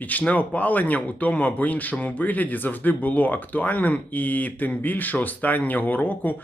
Пічне опалення у тому або іншому вигляді завжди було актуальним, і тим більше останнього року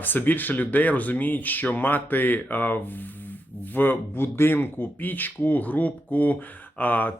все більше людей розуміють, що мати в- будинку пічку, грубку,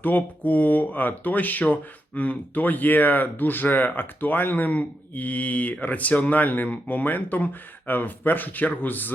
топку тощо, то є дуже актуальним і раціональним моментом, в першу чергу з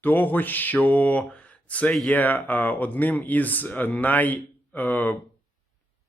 того, що це є одним із най е,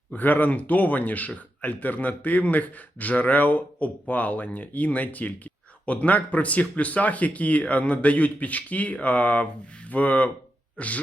гарантованіших альтернативних джерел опалення і не тільки. Однак при всіх плюсах, які е, надають пічки, е, в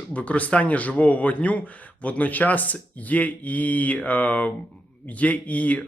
використання живого вогню водночас є і, е, є і е,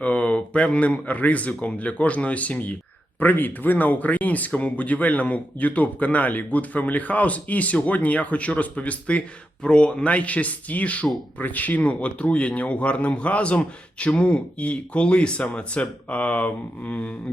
певним ризиком для кожної сім'ї. Привіт! Ви на українському будівельному youtube каналі Good Family House. І сьогодні я хочу розповісти про найчастішу причину отруєння угарним газом, чому і коли саме це а,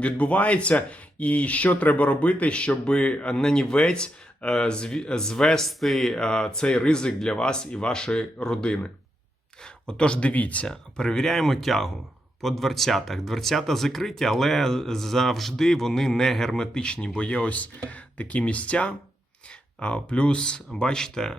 відбувається, і що треба робити, щоб нанівець е, зві- звести е, цей ризик для вас і вашої родини. Отож, дивіться, перевіряємо тягу по дверцятах. Дверцята закриті, але завжди вони не герметичні, бо є ось такі місця. А, плюс, бачите,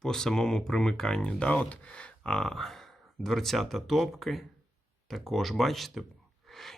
по самому примиканню. Да, от, а, дверцята топки. Також, бачите.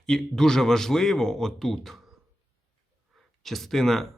І дуже важливо отут частина,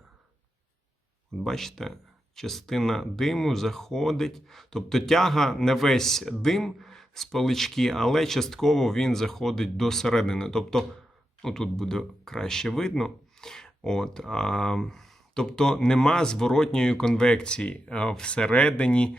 от бачите, частина диму заходить. Тобто тяга не весь дим з палички, але частково він заходить до середини. Тобто, ну тут буде краще видно. От, а, тобто нема зворотньої конвекції всередині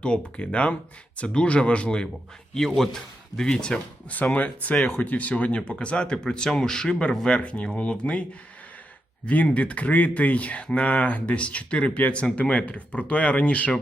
топки. Да? Це дуже важливо. І от дивіться, саме це я хотів сьогодні показати. При цьому шибер верхній головний. Він відкритий на десь 4-5 см. Про то я раніше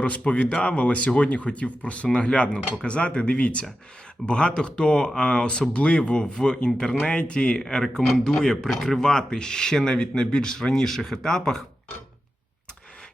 розповідав, але сьогодні хотів просто наглядно показати. Дивіться, багато хто, особливо в інтернеті, рекомендує прикривати ще навіть на більш раніших етапах.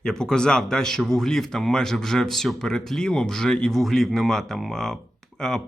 Я показав, да, що вуглів там майже вже все перетліло, вже і вуглів нема там.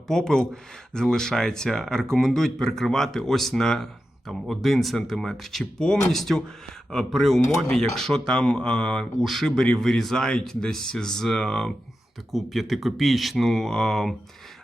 Попел залишається. Рекомендують перекривати ось на там 1 см, чи повністю е, при умові, якщо там е, у шибері вирізають десь з е, таку п'ятикопійчну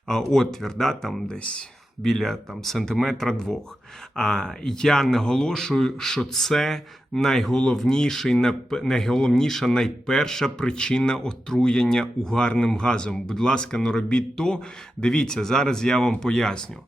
е, отвір, да, там десь біля там, сантиметра двох. А я наголошую, що це найголовніший, найголовніша, найперша причина отруєння угарним газом. Будь ласка, не робіть то. Дивіться, зараз я вам поясню.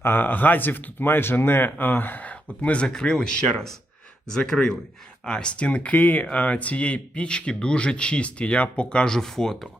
А, газів тут майже не. А, от ми закрили ще раз. Закрили. А стінки а, цієї пічки дуже чисті. Я покажу фото.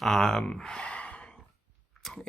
А,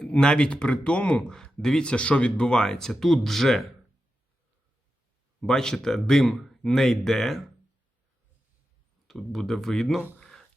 навіть при тому, дивіться, що відбувається. Тут вже, бачите, дим не йде. Тут буде видно.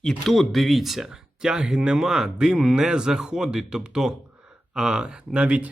І тут, дивіться, тяги нема, дим не заходить. Тобто, а, навіть,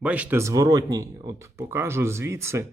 бачите, зворотній, от покажу звідси.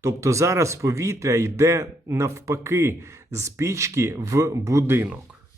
Тобто зараз повітря йде навпаки з пічки в будинок.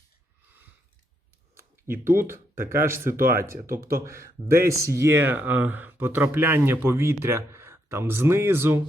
І тут така ж ситуація. Тобто, десь є е, потрапляння повітря там знизу,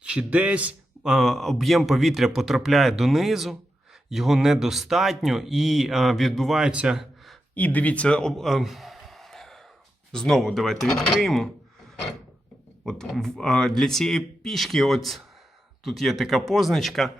чи десь е, об'єм повітря потрапляє донизу, його недостатньо, і е, відбувається. І дивіться, знову давайте відкриємо. От, для цієї пічки, от тут є така позначка,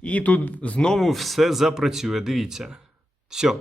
і тут знову все запрацює. Дивіться. Все.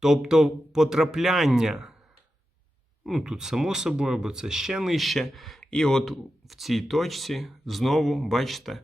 Тобто потрапляння, ну тут само собою, бо це ще нижче. І от в цій точці знову, бачите,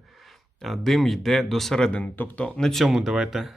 дим йде до середини. Тобто на цьому давайте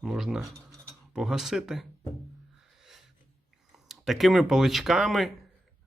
можна погасити. Такими паличками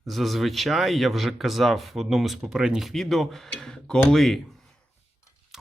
зазвичай, я вже казав в одному з попередніх відео, коли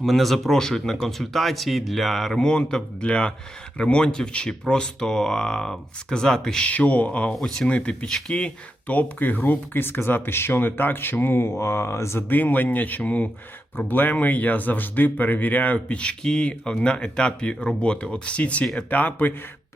мене запрошують на консультації для ремонтів, для ремонтів, чи просто а, сказати, що а, оцінити пічки, топки, грубки, сказати, що не так, чому а, задимлення, чому проблеми. Я завжди перевіряю пічки на етапі роботи. От всі ці етапи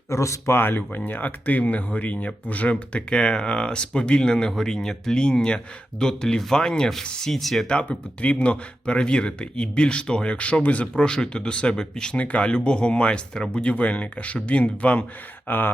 розпалювання, активне горіння, вже таке е, сповільнене горіння, тління, дотлівання, всі ці етапи потрібно перевірити. І більш того, якщо ви запрошуєте до себе пічника, любого майстра, будівельника, щоб він вам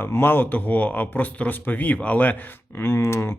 мало того, просто розповів, але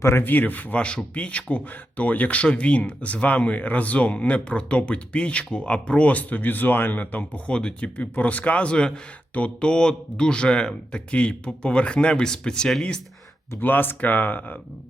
перевірив вашу пічку, то якщо він з вами разом не протопить пічку, а просто візуально там походить і порозказує, то то дуже такий поверхневий спеціаліст. Будь ласка,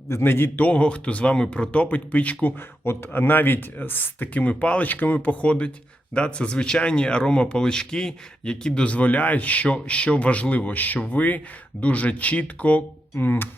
знайдіть того, хто з вами протопить пічку. От навіть з такими паличками походить. Да, це звичайні аромапалички, які дозволяють, що, що важливо, що ви дуже чітко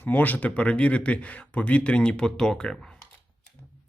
можете перевірити повітряні потоки.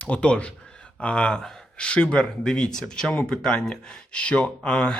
Отож, а, шибер, дивіться, в чому питання? Що а,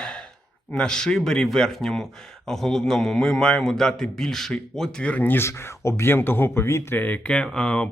на шибері верхньому головному ми маємо дати більший отвір, ніж об'єм того повітря, яке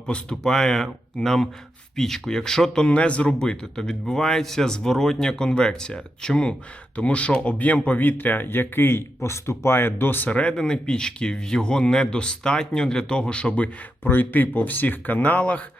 поступає нам в пічку. Якщо то не зробити, то відбувається зворотня конвекція. Чому? Тому що об'єм повітря, який поступає до середини пічки, його недостатньо для того, щоб пройти по всіх каналах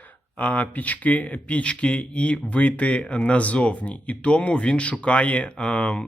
пічки, пічки і вийти назовні. І тому він шукає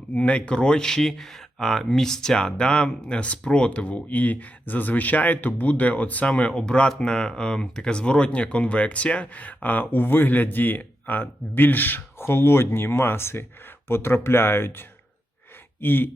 найкоротші місця да, спротиву. І зазвичай то буде от саме обратна така зворотня конвекція у вигляді більш холодні маси потрапляють. І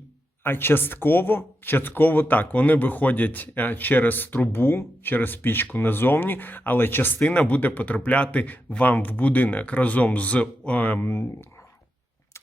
а частково, частково так, вони виходять е, через трубу, через пічку назовні, але частина буде потрапляти вам в будинок разом з ем,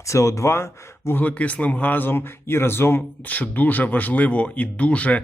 СО2 вуглекислим газом, і разом, що дуже важливо і дуже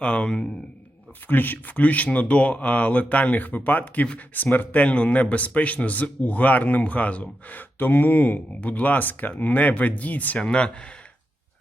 ем, включ, включено до а, летальних випадків смертельно небезпечно з угарним газом. Тому, будь ласка, не ведіться на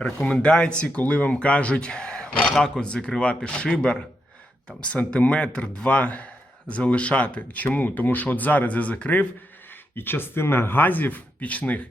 рекомендації, коли вам кажуть отак от закривати шибер, там сантиметр, два залишати. Чому? Тому що от зараз я закрив, і частина газів пічних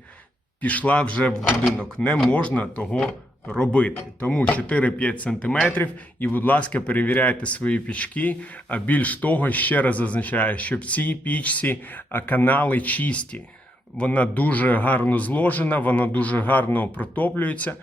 пішла вже в будинок. Не можна того робити. Тому 4-5 см і, будь ласка, перевіряйте свої пічки. А більш того, ще раз зазначаю, що в цій пічці канали чисті. Вона дуже гарно зложена, вона дуже гарно протоплюється.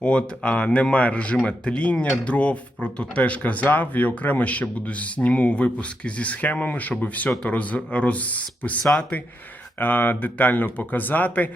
От, а немає режиму тління дров, про то теж казав. І окремо ще буду зніму випуски зі схемами, щоб все то роз, розписати, а, детально показати.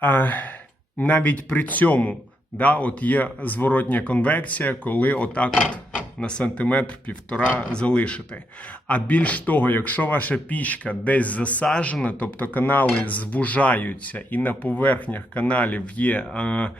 А, навіть при цьому да, от є зворотня конвекція, коли отак от на сантиметр півтора залишити. А більш того, якщо ваша пічка десь засаджена, тобто канали звужаються і на поверхнях каналів є е,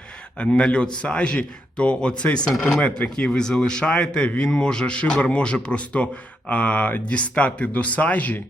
нальот сажі, то оцей сантиметр, який ви залишаєте, він може шибер може просто е, дістати до сажі,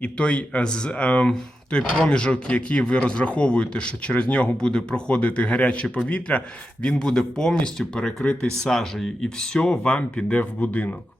і той е, з. Е, той проміжок, який ви розраховуєте, що через нього буде проходити гаряче повітря, він буде повністю перекритий сажею, і все вам піде в будинок.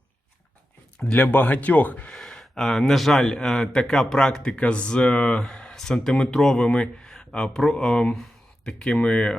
Для багатьох, е, на жаль, така практика з сантиметровими такими.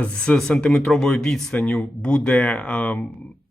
З сантиметровою відстанню буде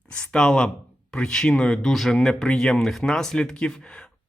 стала причиною дуже неприємних наслідків.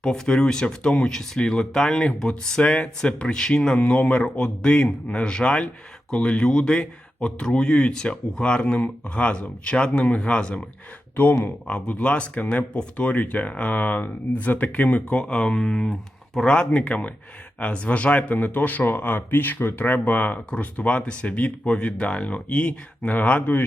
Повторюся, в тому числі летальних, бо це, це причина номер один, на жаль, коли люди отруюються угарним газом, чадними газами. Тому, а будь ласка, не повторюйте а, за такими ко- ем, порадниками. а, Зважайте на те, що а, пічкою треба користуватися відповідально. І нагадую,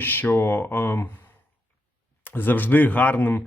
що ем, завжди гарним,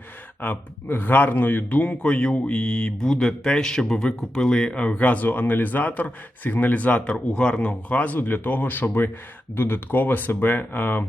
гарною думкою і буде те, щоб ви купили е, газоаналізатор, сигналізатор угарного газу для того, щоб додатково себе а,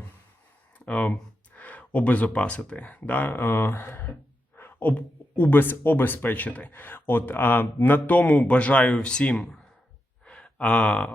а, обезопасити. Да? А, об, убез, обезпечити. От, а, на тому бажаю всім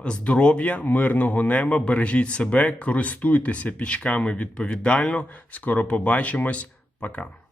здоров'я, мирного неба, бережіть себе, користуйтеся пічками відповідально. Скоро побачимось. Пока.